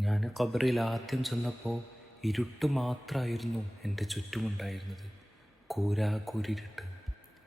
ഞാൻ ഖബറിൽ ആദ്യം ചെന്നപ്പോൾ ഇരുട്ട് മാത്രമായിരുന്നു എന്റെ ചുറ്റുമുണ്ടായിരുന്നത്. കൂരാ കൂരിരുട്ട്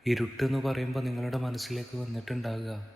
ഇരുട്ട് എന്ന് പറയുമ്പോൾ നിങ്ങളുടെ മനസ്സിലേക്ക് വന്നിട്ടുണ്ടാകുക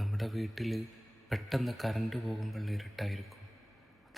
നമ്മുടെ വീട്ടിൽ പെട്ടെന്ന് കറണ്ട് പോകുമ്പോൾ ഇരുട്ടായിരിക്കും.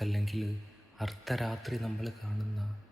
അതല്ലെങ്കിൽ അർദ്ധരാത്രി നമ്മൾ കാണുന്ന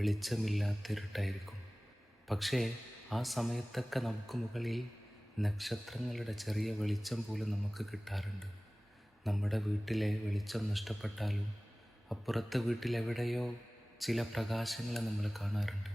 വെളിച്ചമില്ലാത്ത ഇരുട്ടായിരിക്കും. പക്ഷേ ആ സമയത്തൊക്കെ നമുക്ക് മുകളിൽ നക്ഷത്രങ്ങളുടെ ചെറിയ വെളിച്ചം പോലും നമുക്ക് കിട്ടാറുണ്ട്. നമ്മുടെ വീട്ടിലെ വെളിച്ചം നഷ്ടപ്പെട്ടാലും അപ്പുറത്തെ വീട്ടിലെവിടെയോ ചില പ്രകാശങ്ങളെ നമ്മൾ കാണാറുണ്ട്.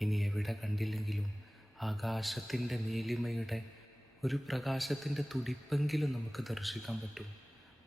ഇനി എവിടെ കണ്ടില്ലെങ്കിലും ആകാശത്തിന്റെ നീലിമയുടെ ഒരു പ്രകാശത്തിന്റെ തുടിപ്പെങ്കിലും നമുക്ക് ദർശിക്കാൻ പറ്റും.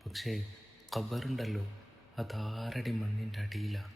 പക്ഷേ ഖബറുണ്ടല്ലോ അതാരടി മണ്ണിന്റെ അടിയിലാണ്.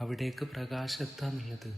അവിടേക്ക് പ്രകാശെത്താന്നുള്ളത്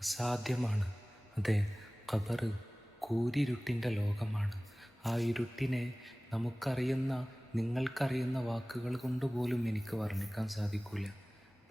അസാധ്യമാണ്. അതെ ഖബറ് കൂരിരുട്ടിന്റെ ലോകമാണ്. ആ ഇരുട്ടിനെ നമുക്കറിയുന്ന നിങ്ങൾക്കറിയുന്ന വാക്കുകൾ കൊണ്ട് പോലും എനിക്ക് വർണിക്കാൻ സാധിക്കില്ല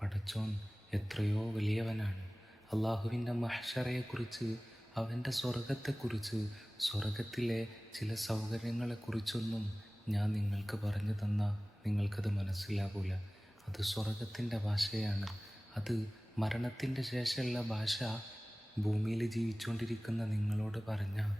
പടച്ചോൻ എത്രയോ വലിയവനാണ്. അള്ളാഹുവിന്റെ മഹഷറയെക്കുറിച്ച് അവന്റെ സ്വർഗത്തെക്കുറിച്ച് സ്വർഗത്തിലെ ചില സൗകര്യങ്ങളെക്കുറിച്ചൊന്നും ഞാൻ നിങ്ങൾക്ക് പറഞ്ഞു തന്ന നിങ്ങൾക്കത് മനസ്സിലാകൂല. അത് സ്വർഗത്തിന്റെ ഭാഷയാണ്. അത് മരണത്തിന്റെ ശേഷമുള്ള ഭാഷ ഭൂമിയിൽ ജീവിച്ചുകൊണ്ടിരിക്കുന്ന നിങ്ങളോട് പറഞ്ഞാൽ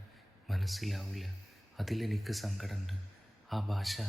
മനസ്സിലാവില്ല അതിലെനിക്ക് സങ്കടമുണ്ട്. ആ ഭാഷ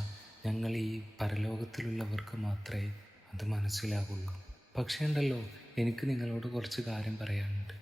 ഞങ്ങൾ ഈ പരലോകത്തിലുള്ളവർക്ക് മാത്രമേ അത് മനസ്സിലാകുള്ളൂ പക്ഷേ ഉണ്ടല്ലോ എനിക്ക് നിങ്ങളോട് കുറച്ച് കാര്യം പറയാനുണ്ട്.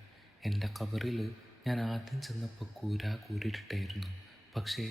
എന്റെ കബറിൽ ഞാൻ ആദ്യം ചെന്നപ്പോൾ കൂരാ കൂരിട്ടായിരുന്നു പക്ഷേ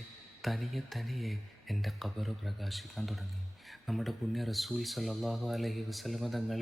തനിയെ തനിയെ എന്റെ കബറ് പ്രകാശിക്കാൻ തുടങ്ങി. നമ്മുടെ പുണ്യ റസൂൽ സല്ലാഹു അലഹി വസല്ലമ തങ്ങൾ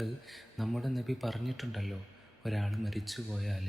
നമ്മുടെ നബി പറഞ്ഞിട്ടുണ്ടല്ലോ ഒരാൾ മരിച്ചു പോയാൽ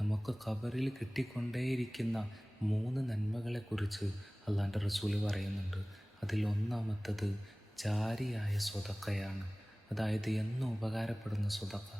നമുക്ക് കബറിൽ കിട്ടിക്കൊണ്ടേയിരിക്കുന്ന മൂന്ന് നന്മകളെക്കുറിച്ച് അള്ളാന്റെ റസൂൽ പറയുന്നുണ്ട്. അതിൽ ഒന്നാമത്തത് ജാരിയായ സ്വതക്കയാണ്. അതായത് എന്നും ഉപകാരപ്പെടുന്ന സ്വതക്ക.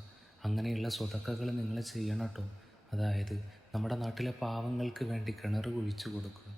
അങ്ങനെയുള്ള സ്വതക്കകൾ നിങ്ങൾ ചെയ്യണം കേട്ടോ. അതായത് നമ്മുടെ നാട്ടിലെ പാവങ്ങൾക്ക് വേണ്ടി കിണർ കുഴിച്ചു കൊടുക്കുക.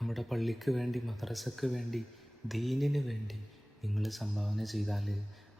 നമ്മുടെ പള്ളിക്ക് വേണ്ടി മദ്രസക്ക് വേണ്ടി ദീനിന് വേണ്ടി നിങ്ങൾ സംഭാവന ചെയ്താൽ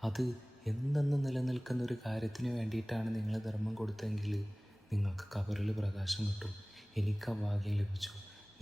അത് എന്തെന്ന് നിലനിൽക്കുന്ന ഒരു കാര്യത്തിന് വേണ്ടിയിട്ടാണ് നിങ്ങൾ ധർമ്മം കൊടുത്തെങ്കിൽ നിങ്ങൾക്ക് കബറിൽ പ്രകാശം കിട്ടും. എനിക്ക് ആ ഭാഗ്യം ലഭിച്ചു.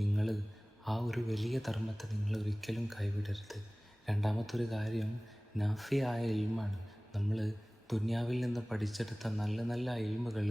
നിങ്ങൾ ആ ഒരു വലിയ ധർമ്മത്തെ നിങ്ങൾ ഒരിക്കലും കൈവിടരുത്. രണ്ടാമത്തൊരു കാര്യം നാഫിയായ ഇൽമാണ് നമ്മൾ ദുന്യാവിൽ നിന്ന് പഠിച്ചെടുത്ത നല്ല നല്ല ഇൽമുകൾ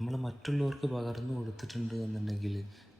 നമ്മൾ മറ്റുള്ളവർക്ക് പകർന്നു കൊടുത്തിട്ടുണ്ട് എന്നുണ്ടെങ്കിൽ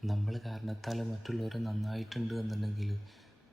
നമ്മൾ കാരണത്താൽ മറ്റുള്ളവർ നന്നായിട്ടുണ്ട് എന്നുണ്ടെങ്കിൽ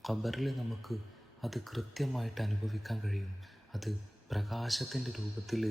ഖബറിൽ നമുക്ക് അത് കൃത്യമായിട്ട് അനുഭവിക്കാൻ കഴിയും. അത് പ്രകാശത്തിന്റെ രൂപത്തിൽ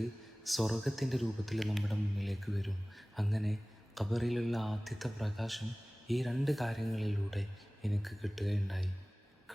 സ്വർഗത്തിന്റെ രൂപത്തിൽ നമ്മുടെ മുന്നിലേക്ക് വരും. അങ്ങനെ ഖബറിലുള്ള ആദ്യത്തെ പ്രകാശം ഈ രണ്ട് കാര്യങ്ങളിലൂടെ എനിക്ക് കിട്ടുകയുണ്ടായി.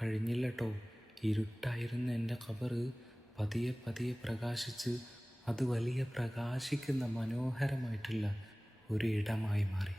കഴിഞ്ഞില്ല കേട്ടോ ഇരുട്ടായിരുന്ന എന്റെ കബറ് പതിയെ പതിയെ പ്രകാശിച്ച് അത് വലിയ പ്രകാശിക്കുന്ന മനോഹരമായിട്ടുള്ള ഒരു ഇടമായി മാറി.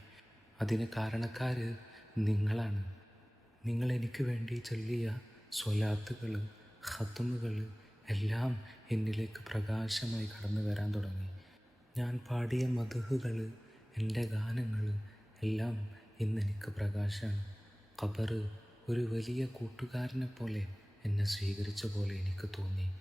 അതിന് കാരണക്കാർ നിങ്ങളാണ്. നിങ്ങൾ എനിക്ക് വേണ്ടി ചൊല്ലിയ സ്വലാത്തുകൾ ഹത്തുമുകൾ എല്ലാം എന്നിലേക്ക് പ്രകാശമായി കടന്നു വരാൻ തുടങ്ങി. ഞാൻ പാടിയ മധുഹുകൾ എന്റെ ഗാനങ്ങൾ എല്ലാം ഇന്നെനിക്ക് പ്രകാശമാണ് ഖബർ ഒരു വലിയ കൂട്ടുകാരനെ പോലെ എന്നെ സ്വീകരിച്ച പോലെ എനിക്ക് തോന്നി.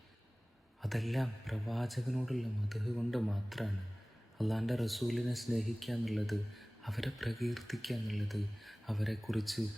അതെല്ലാം പ്രവാചകനോടുള്ള മധു കൊണ്ട് മാത്രമാണ് അള്ളാന്റെ റസൂലിനെ സ്നേഹിക്കുക എന്നുള്ളത് അവരെ പ്രകീർത്തിക്കുക എന്നുള്ളത് അവരെക്കുറിച്ച്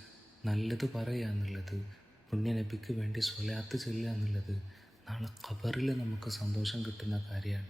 നല്ലത് പറയുക എന്നുള്ളത് പുണ്യനബിക്ക് വേണ്ടി സ്വലാത്ത് ചെല്ലുക എന്നുള്ളത് നാളെ ഖബറിൽ നമുക്ക് സന്തോഷം കിട്ടുന്ന കാര്യമാണ്.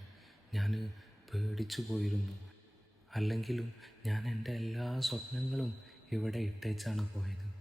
ഞാൻ പേടിച്ചു പോയിരുന്നു അല്ലെങ്കിലും ഞാൻ എന്റെ എല്ലാ സ്വപ്നങ്ങളും ഇവിടെ ഇട്ടേച്ചാണ് പോയത്.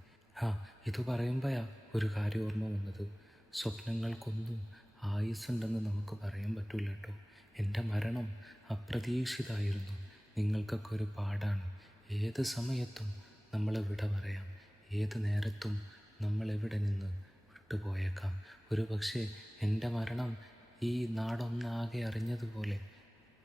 ആ ഇത് പറയുമ്പോഴാ ഒരു കാര്യം ഓർമ്മ വന്നത്. സ്വപ്നങ്ങൾക്കൊന്നും ആയുസ്സുണ്ടെന്ന് നമുക്ക് പറയാൻ പറ്റില്ല കേട്ടോ എന്റെ മരണം അപ്രതീക്ഷിതമായിരുന്നു നിങ്ങൾക്കൊക്കെ ഒരു പാടാണ്. ഏത് സമയത്തും നമ്മൾ വിട പറയാം. ഏത് നേരത്തും നമ്മൾ എവിടെ നിന്ന് വിട്ടുപോയേക്കാം. ഒരു പക്ഷേ എന്റെ മരണം ഈ നാടൊന്നാകെ അറിഞ്ഞതുപോലെ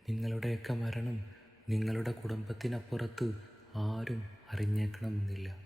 നിങ്ങളുടെയൊക്കെ മരണം നിങ്ങളുടെ കുടുംബത്തിനപ്പുറത്ത് ആരും അറിഞ്ഞേക്കണമെന്നില്ല.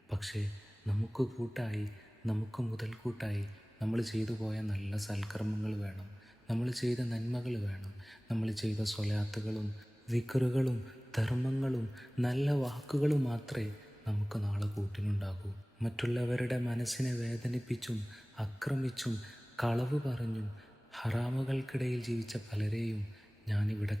പക്ഷേ നമുക്ക് കൂട്ടായി നമുക്ക് മുതൽക്കൂട്ടായി നമ്മൾ ചെയ്തു പോയ നല്ല സൽക്കർമ്മങ്ങൾ വേണം. നമ്മൾ ചെയ്ത നന്മകൾ വേണം. നമ്മൾ ചെയ്ത സ്വലാത്തുകളും വിക്കറുകളും ധർമ്മങ്ങളും നല്ല വാക്കുകളും മാത്രമേ നമുക്ക് നാളെ കൂട്ടിനുണ്ടാകൂ. മറ്റുള്ളവരുടെ മനസ്സിനെ വേദനിപ്പിച്ചും അക്രമിച്ചും കളവ് പറഞ്ഞും ഹറാമുകൾക്കിടയിൽ ജീവിച്ച പലരെയും ഞാനിവിടെ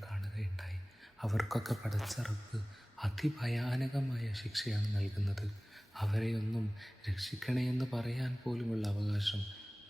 കാണുകയുണ്ടായി. അവർക്കൊക്കെ പടച്ചറപ്പ് അതിഭയാനകമായ ശിക്ഷയാണ് നൽകുന്നത്. അവരെയൊന്നും രക്ഷിക്കണേ എന്ന് പറയാൻ പോലുമുള്ള അവകാശം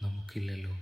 നമുക്കില്ലല്ലോ.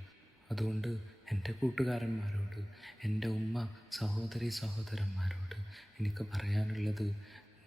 അതുകൊണ്ട് എന്റെ കൂട്ടുകാരന്മാരോട് എന്റെ ഉമ്മ സഹോദരി സഹോദരന്മാരോട് എനിക്ക് പറയാനുള്ളത്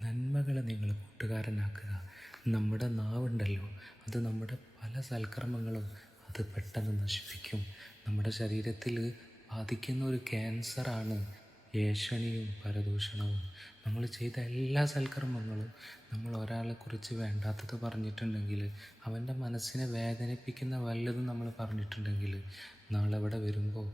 നന്മകളെ നിങ്ങൾ കൂട്ടുകാരനാക്കുക. നമ്മുടെ നാവുണ്ടല്ലോ അത് നമ്മുടെ പല സൽക്കർമ്മങ്ങളും അത് പെട്ടെന്ന് നശിപ്പിക്കും. നമ്മുടെ ശരീരത്തിൽ ബാധിക്കുന്ന ഒരു ക്യാൻസറാണ് ഏഷണിയും പരദൂഷണവും. നമ്മൾ ചെയ്ത എല്ലാ സൽക്കർമ്മങ്ങളും നമ്മൾ ഒരാളെക്കുറിച്ച് വേണ്ടാത്തത് പറഞ്ഞിട്ടുണ്ടെങ്കിൽ അവന്റെ മനസ്സിനെ വേദനിപ്പിക്കുന്ന വല്ലതും നമ്മൾ പറഞ്ഞിട്ടുണ്ടെങ്കിൽ നാളെ ഇവിടെ വരുമ്പോൾ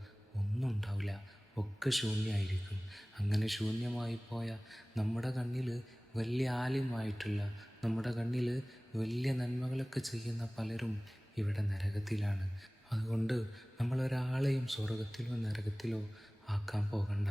ഒന്നും ഉണ്ടാവില്ല. ഒക്കെ ശൂന്യമായിരിക്കും. അങ്ങനെ ശൂന്യമായി പോയ നമ്മുടെ കണ്ണിൽ വലിയ ആലിമായിട്ടുള്ള നമ്മുടെ കണ്ണിൽ വലിയ നന്മകളൊക്കെ ചെയ്യുന്ന പലരും ഇവിടെ നരകത്തിലാണ്. അതുകൊണ്ട് നമ്മളൊരാളെയും സ്വർഗത്തിലോ നരകത്തിലോ ആക്കാൻ പോകണ്ട.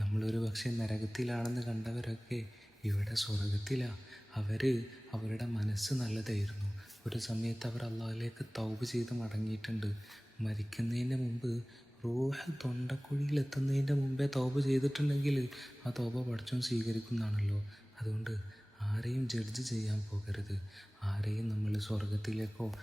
നമ്മളൊരു പക്ഷേ നരകത്തിലാണെന്ന് കണ്ടവരൊക്കെ ഇവിടെ സ്വർഗത്തിലാണ് അവർ അവരുടെ മനസ്സ് നല്ലതായിരുന്നു. ഒരു സമയത്ത് അവർ അള്ളാഹിലേക്ക് തൗബ് ചെയ്ത് മടങ്ങിയിട്ടുണ്ട്. മരിക്കുന്നതിന് മുമ്പ് റൂഹ് തൊണ്ടക്കുഴിയിൽ എത്തുന്നതിന്റെ മുമ്പേ തോപ ചെയ്തിട്ടുണ്ടെങ്കിൽ ആ തോപ പഠിച്ചോൻ സ്വീകരിക്കുന്നതാണല്ലോ. അതുകൊണ്ട് ആരെയും ജഡ്ജ് ചെയ്യാൻ പോകരുത്. ആരെയും നമ്മൾ സ്വർഗത്തിലേക്കോ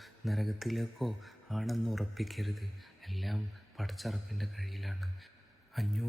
നരകത്തിലേക്കോ ആണെന്ന് ഉറപ്പിക്കരുത്. എല്ലാം പടച്ചറപ്പിന്റെ കയ്യിലാണ്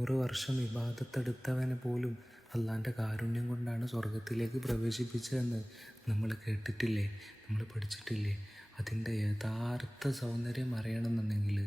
അഞ്ഞൂറ് വർഷം വിവാദത്തെടുത്തവനെ പോലും അള്ളാന്റെ കാരുണ്യം കൊണ്ടാണ് സ്വർഗത്തിലേക്ക് പ്രവേശിപ്പിച്ചതെന്ന് നമ്മൾ കേട്ടിട്ടില്ലേ? നമ്മൾ പഠിച്ചിട്ടില്ലേ? അതിന്റെ യഥാർത്ഥ സൗന്ദര്യം അറിയണമെന്നുണ്ടെങ്കിൽ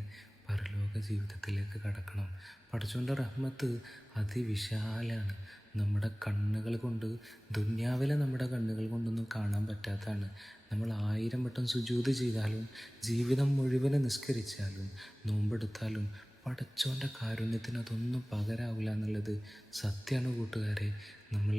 പരലോക ജീവിതത്തിലേക്ക് കടക്കണം. പഠിച്ചോന്റെ റഹ്മത്ത് അതിവിശാലാണ്. നമ്മുടെ കണ്ണുകൾ കൊണ്ട് ദുന്യാവിലെ നമ്മുടെ കണ്ണുകൾ കൊണ്ടൊന്നും കാണാൻ പറ്റാത്തതാണ്. നമ്മൾ ആയിരം വട്ടം സുജൂത് ചെയ്താലും ജീവിതം മുഴുവനെ നിസ്കരിച്ചാലും നോമ്പെടുത്താലും പടച്ചോന്റെ കാരുണ്യത്തിന് അതൊന്നും പകരാവില്ല എന്നുള്ളത് സത്യമാണ് കൂട്ടുകാരെ. നമ്മൾ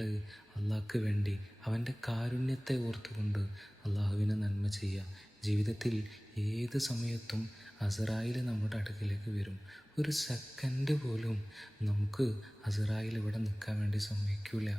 അള്ളാഹ്ക്ക് വേണ്ടി അവന്റെ കാരുണ്യത്തെ ഓർത്തുകൊണ്ട് അള്ളാഹുവിനെ നന്മ ചെയ്യുക ജീവിതത്തിൽ ഏത് സമയത്തും അസറായിൽ നമ്മുടെ അടുക്കിലേക്ക് വരും. ഒരു സെക്കൻഡ് പോലും നമുക്ക് അസറായിൽ ഇവിടെ നിൽക്കാൻ വേണ്ടി സമ്മതിക്കില്ല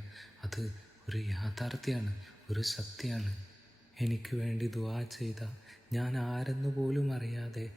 അത് ഒരു യാഥാർത്ഥ്യമാണ് ഒരു സത്യമാണ്. എനിക്ക് വേണ്ടി ദുവാ ചെയ്ത ഞാൻ ആരെന്ന് പോലും അറിയാതെ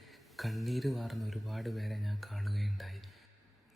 കണ്ണീര് വാർന്ന ഒരുപാട് പേരെ ഞാൻ കാണുകയുണ്ടായി.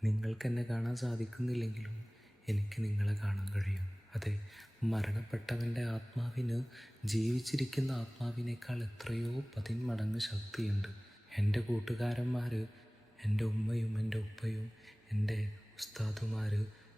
നിങ്ങൾക്ക് എന്നെ കാണാൻ സാധിക്കുന്നില്ലെങ്കിലും എനിക്ക് നിങ്ങളെ കാണാൻ കഴിയും. അതെ മരണപ്പെട്ടവന്റെ ആത്മാവിന് ജീവിച്ചിരിക്കുന്ന ആത്മാവിനേക്കാൾ എത്രയോ പതിന്മടങ്ങ് ശക്തിയുണ്ട്. എന്റെ കൂട്ടുകാരന്മാർ എന്റെ ഉമ്മയും എന്റെ ഉപ്പയും എന്റെ ഉസ്താദുമാർ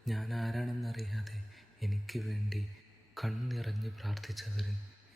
ഞാൻ ആരാണെന്നറിയാതെ എനിക്ക് വേണ്ടി കണ്ണിറഞ്ഞ് പ്രാർത്ഥിച്ചവർ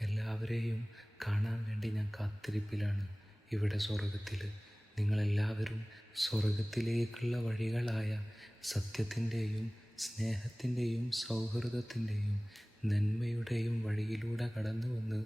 എല്ലാവരെയും കാണാൻ വേണ്ടി ഞാൻ കാത്തിരിപ്പിലാണ്. ഇവിടെ സ്വർഗത്തിൽ നിങ്ങളെല്ലാവരും സ്വർഗത്തിലേക്കുള്ള വഴികളായ സത്യത്തിന്റെയും സ്നേഹത്തിന്റെയും സൗഹൃദത്തിന്റെയും നന്മയുടെയും വഴിയിലൂടെ കടന്നു വന്ന്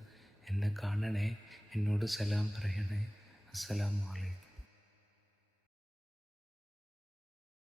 എന്നെ കാണണേ എന്നോട് സലാം പറയണേ. അസ്സലാമു അലൈക്കും.